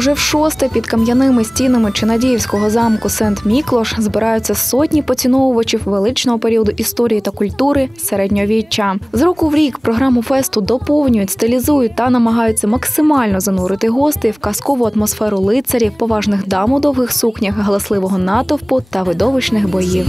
Уже в шосте під кам'яними стінами Чинадіївського замку Сент-Міклош збираються сотні поціновувачів величного періоду історії та культури середньовіччя. З року в рік програму фесту доповнюють, стилізують та намагаються максимально занурити гостей в казкову атмосферу лицарів, поважних дам у довгих сукнях, галасливого натовпу та видовищних боїв.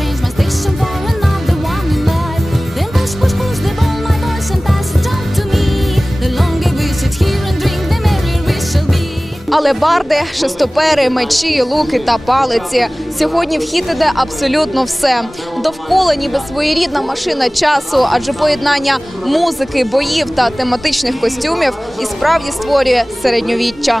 Алебарди, шестопери, мечі, луки та палиці. Сьогодні в хід іде абсолютно все. Довкола ніби своєрідна машина часу, адже поєднання музики, боїв та тематичних костюмів і справді створює середньовіччя.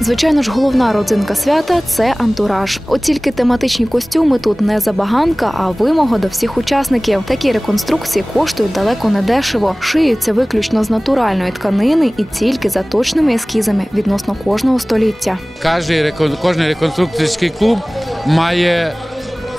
Звичайно ж, головна родзинка свята це антураж. От тільки тематичні костюми тут не забаганка, а вимога до всіх учасників. Такі реконструкції коштують далеко не дешево, шиються виключно з натуральної тканини і тільки за точними ескізами відносно кожного століття. Рекон- реконструкторський клуб має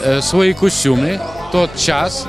е, свої костюми, тот час,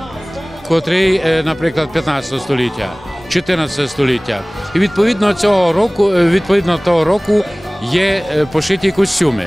котрий, е, наприклад, 15 століття, 14 століття. І відповідно цього року, е, відповідно того року є е, пошиті костюми.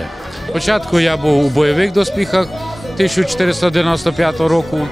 Спочатку я був у бойових доспіхах 1495 року.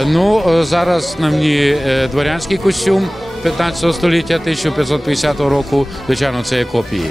Е, Ну, е, зараз на мені дворянський костюм 15 століття 1550 року, звичайно, це є копії.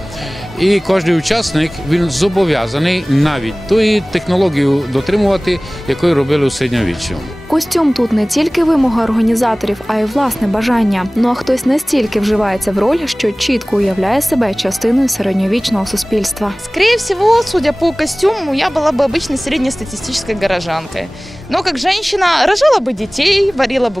І кожен учасник він зобов'язаний навіть тої технології дотримувати, якою робили у середньовіччю. Костюм тут не тільки вимога організаторів, а й власне бажання. Ну а хтось настільки вживається в роль, що чітко уявляє себе частиною середньовічного суспільства. Скорее всего, судя по костюму, я была бы обычной среднестатистической горожанкой. Но как женщина рожала бы детей, варила бы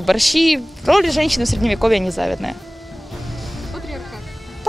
борщи. Роль женщины в средневековье незавидная.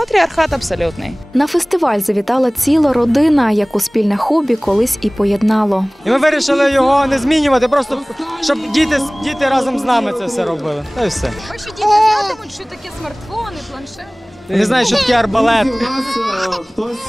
Патриархат. абсолютний. На фестиваль завітала ціла родина, яку спільне хобі колись і поєднало. І ми вирішили його не змінювати, просто щоб діти, діти разом з нами це все робили. Та й все. Ваші діти знатимуть, що таке смартфони, планшет. Не знаю, що таке арбалет.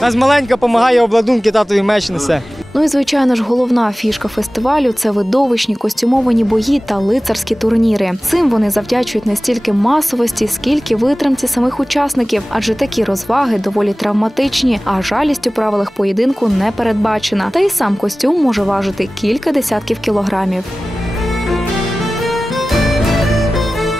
Нас маленька допомагає обладунки, татові меч несе. Ну і звичайно ж, головна фішка фестивалю це видовищні костюмовані бої та лицарські турніри. Цим вони завдячують не стільки масовості, скільки витримці самих учасників, адже такі розваги доволі травматичні, а жалість у правилах поєдинку не передбачена. Та й сам костюм може важити кілька десятків кілограмів.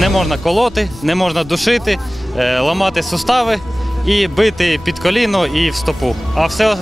Не можна колоти, не можна душити, е, ламати сустави і бити під коліно і в стопу. А все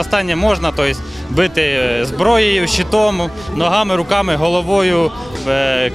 останнє можна, тобто бити е, зброєю, щитом, ногами, руками, головою, е,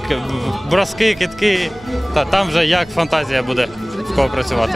броски, китки. Та там вже як фантазія буде в кого працювати.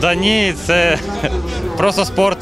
Та ні, це просто спорт.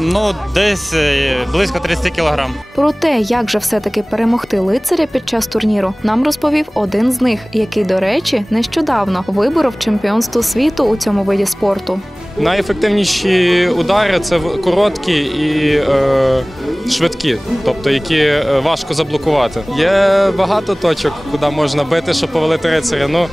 Ну, десь е, близько 30 кілограм. Про те, як же все-таки перемогти лицаря під час турніру, нам розповів один з них, який, до речі, нещодавно виборов чемпіонство світу у цьому виді спорту. Найефективніші удари це в- короткі і е, швидкі, тобто які е, важко заблокувати. Є багато точок, куди можна бити, щоб повалити рицаря. Ну,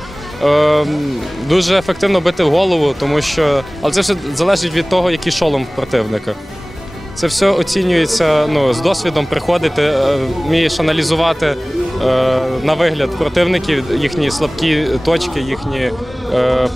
е, дуже ефективно бити в голову, тому що. Але це все залежить від того, який шолом противника. Це все оцінюється ну, з досвідом, приходити, е, вмієш аналізувати е, на вигляд противників, їхні слабкі точки, їхні е,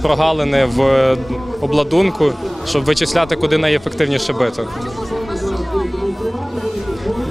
прогалини в обладунку, щоб вичисляти, куди найефективніше бити.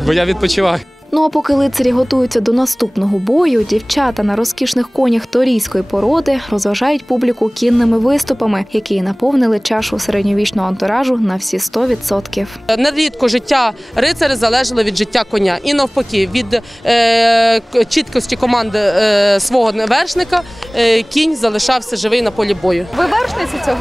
Бо я відпочиваю. Ну а поки лицарі готуються до наступного бою, дівчата на розкішних конях торійської породи розважають публіку кінними виступами, які наповнили чашу середньовічного антуражу на всі 100%. Нерідко життя рицаря залежало від життя коня. І навпаки, від е, чіткості команди е, свого вершника е, кінь залишався живий на полі бою. Ви вершниця цього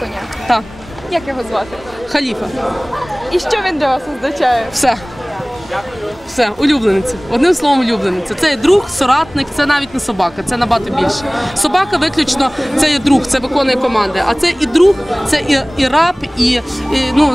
коня? Так, Як його звати? халіфа. І що він для вас означає? Все. Все, улюблениця. Одним словом, улюблениця. Це є друг, соратник, це навіть не собака, це набагато більше. Собака виключно це є друг, це виконує команди. А це і друг, це і, і раб, і, і ну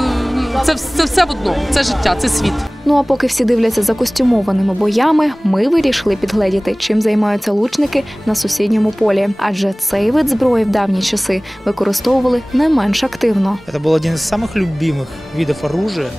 це, це все в одному. Це життя, це світ. Ну а поки всі дивляться за костюмованими боями, ми вирішили підгледіти, чим займаються лучники на сусідньому полі. Адже цей вид зброї в давні часи використовували не менш активно. Это был один из самых любимых видов оружия,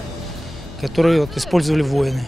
которые вот использовали воины.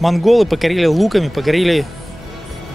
Монголы покорили луками, покорили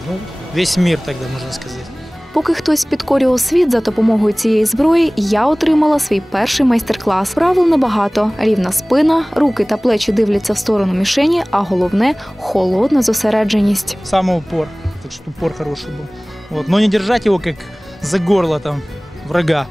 ну, весь мир тогда, можно сказать. Поки хтось підкорював світ за допомогою цієї зброї, я отримала свій перший майстер-клас. Правил небагато: рівна спина, руки та плечі дивляться в сторону мішені, а головне холодна зосередженість. Самый упор, так что упор хороший был. Вот. Но не держать его как за горло там врага,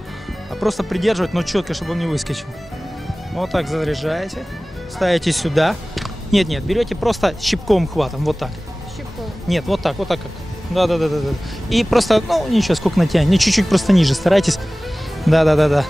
а просто придерживать, но четко, чтобы он не выскочил. Вот так заряжаете, Ставите сюда. Нет, нет, берете просто щипковым хватом, вот так. Нет, вот так, вот так как. Да, да, да, да, да. И просто, ну, ничего, сколько натянет. Не чуть-чуть просто ниже старайтесь. Да, да, да, да.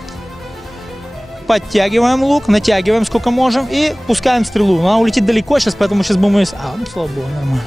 Подтягиваем лук, натягиваем сколько можем и пускаем стрелу. Но Она улетит далеко сейчас, поэтому сейчас будем... А, ну, слава богу, нормально.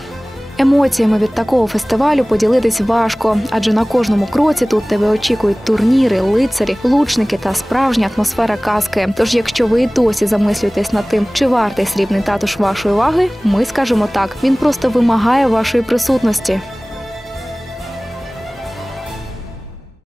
Емоціями від такого фестивалю поділитись важко, адже на кожному кроці тут тебе очікують турніри, лицарі, лучники та справжня атмосфера казки. Тож, якщо ви і досі замислюєтесь над тим, чи вартий срібний татуш вашої уваги, ми скажемо так: він просто вимагає вашої присутності.